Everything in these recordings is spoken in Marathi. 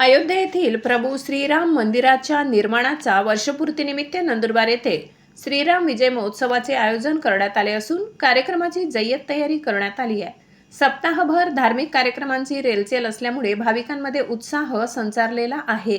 अयोध्या येथील प्रभू श्रीराम मंदिराच्या निर्माणाचा वर्षपूर्तीनिमित्त नंदुरबार येथे श्रीराम विजय महोत्सवाचे आयोजन करण्यात आले असून कार्यक्रमाची जय्यत तयारी करण्यात आली आहे. सप्ताहभर धार्मिक कार्यक्रमांची रेलचेल असल्यामुळे भाविकांमध्ये उत्साह संचारलेला आहे.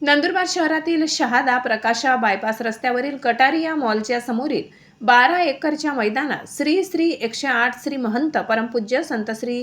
नंदुरबार शहरातील शहादा प्रकाशा बायपास रस्त्यावरील कटारिया मॉलच्या समोरील बारा एकरच्या मैदानात श्री श्री एकशे आठ श्री महंत परमपूज्य संत श्री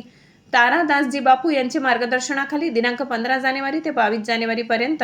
तारादासजी बापू यांच्या मार्गदर्शनाखाली दिनांक पंधरा जानेवारी ते बावीस जानेवारीपर्यंत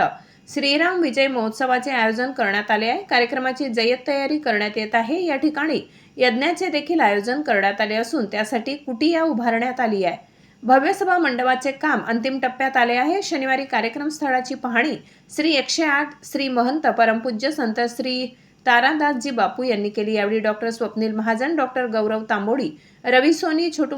श्रीराम विजय महोत्सवाचे आयोजन करण्यात आले आहे. कार्यक्रमाची जय्यत तयारी करण्यात येत आहे. या ठिकाणी यज्ञाचे देखील आयोजन करण्यात आले असून त्यासाठी कुटिया उभारण्यात आली आहे. भव्य सभा मंडपाचे काम अंतिम टप्प्यात आले आहे. शनिवारी कार्यक्रम स्थळाची पाहणी श्री एकशे आठ श्री महंत परमपूज्य संत श्री तारादासजी बापू यांनी केली. यावेळी डॉक्टर स्वप्नील महाजन डॉक्टर गौरव तांबोडी रवी सोनी छोटू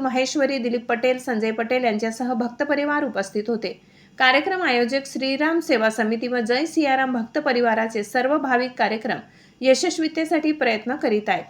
माहेश्वरी दिलीप पटेल संजय पटेल यांच्यासह भक्त परिवार उपस्थित होते. कार्यक्रम आयोजक श्रीराम सेवा समिती व जय सियाराम भक्त परिवाराचे सर्व भाविक कार्यक्रम यशस्वीतेसाठी प्रयत्न करीत आहेत.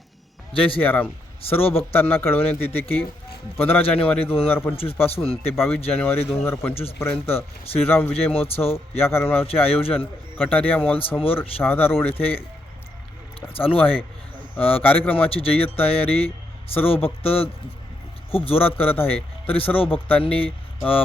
जय सियाराम. सर्व भक्तांना कळवण्यात येते की पंधरा जानेवारी दोन हजार पंचवीसपासून ते बावीस जानेवारी दोन हजार पंचवीसपर्यंत श्रीराम विजय महोत्सव या कार्यक्रमाचे आयोजन कटारिया मॉलसमोर शहादा रोड येथे चालू आहे. कार्यक्रमाची जय्यत तयारी सर्व भक्त खूप जोरात करत आहे. तरी सर्व भक्तांनी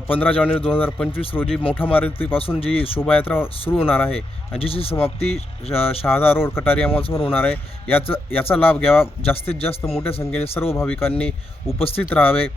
पंधरा जानेवारी दोन हजार पंचवीस रोजी मोठ्या मारुतीपासून जी शोभायात्रा सुरू होणार आहे जिची समाप्ती श- शहादा रोड कटारिया मॉल्सवर होणार आहे याचा याचा लाभ घ्यावा. जास्तीत जास्त मोठ्या संख्येने सर्व भाविकांनी उपस्थित राहावे.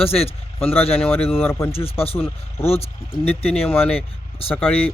तसेच पंधरा जानेवारी दोन हजार पंचवीसपासून रोज नित्यनियमाने सकाळी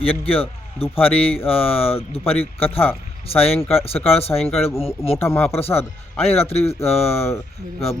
यज्ञ दुपारी दुपारी कथा सायंकाळ सकाळ सायंकाळ मो- मोठा महाप्रसाद आणि रात्री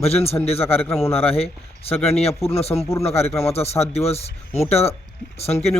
भजन संध्येचा कार्यक्रम होणार आहे. सगळ्यांनी या पूर्ण संपूर्ण कार्यक्रमाचा सात दिवस मोठ्या संख्येने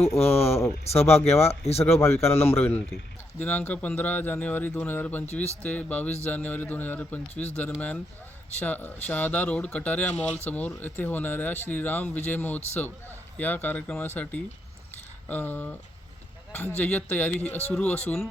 सहभाग घ्यावा ही सगळं भाविकांना नम्र विनंती. दिनांक पंधरा जानेवारी दोन हजार पंचवीस ते बावीस जानेवारी दोन हजार पंचवीस दरम्यान शा शहादा रोड कटारिया मॉलसमोर येथे होणाऱ्या श्रीराम विजय महोत्सव या कार्यक्रमासाठी जय्यत तयारी ही सुरू असून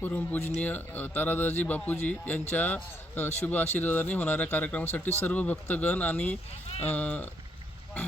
परमपूजनीय तारादाजी बापूजी यांच्या शुभ आशीर्वादाने होणाऱ्या कार्यक्रमासाठी सर्व भक्तगण आणि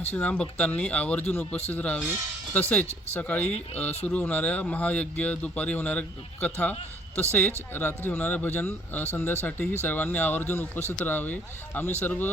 श्रीराम भक्तांनी आवर्जून उपस्थित राहावे. तसेच सकाळी सुरू होणाऱ्या महायज्ञ दुपारी होणाऱ्या कथा तसेच रात्री होणाऱ्या भजन संध्यासाठीही सर्वांनी आवर्जून उपस्थित राहावे. आम्ही सर्व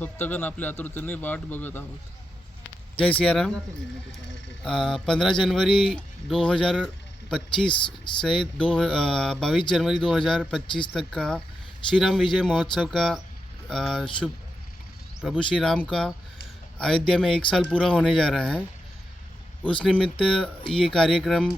भक्तगण आपल्या आतुरतेने वाट बघत आहोत. जय सियाराम। पंद्रह जनवरी 2025 से दो बाईस जनवरी 2025 तक का श्री राम विजय महोत्सव का शुभ प्रभु श्री राम का अयोध्या में एक साल पूरा होने जा रहा है। उस निमित्त ये कार्यक्रम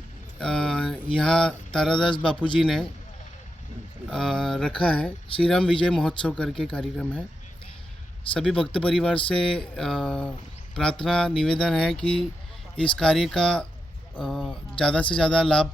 यहाँ तारादास बापूजी ने अ, रखा है। श्री राम विजय महोत्सव करके कार्यक्रम है। सभी भक्त परिवार से प्रार्थना, निवेदन है कि इस कार्य का ज़्यादा से ज़्यादा लाभ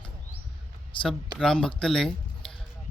सब राम भक्त लें।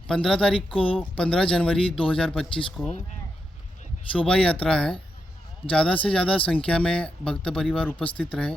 पंद्रह तारीख को, पंद्रह जनवरी 2025 को शोभा यात्रा है। ज़्यादा से ज़्यादा संख्या में भक्त परिवार उपस्थित रहे।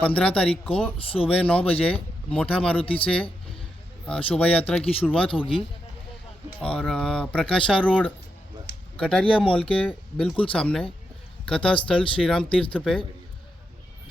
पंद्रह तारीख को सुबह नौ बजे मोठा मारुति से शोभा यात्रा की शुरुआत होगी। और प्रकाशा रोड कटारिया मॉल के बिल्कुल सामने कथा स्थल श्री राम तीर्थ पे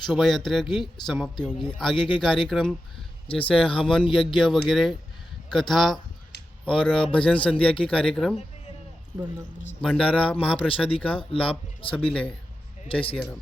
शोभा यात्रा की समाप्ति होगी। आगे के कार्यक्रम जैसे हवन यज्ञ वगैरह कथा और भजन संध्या के कार्यक्रम भंडारा महाप्रसादी का लाभ सभी लें। जय सिया राम।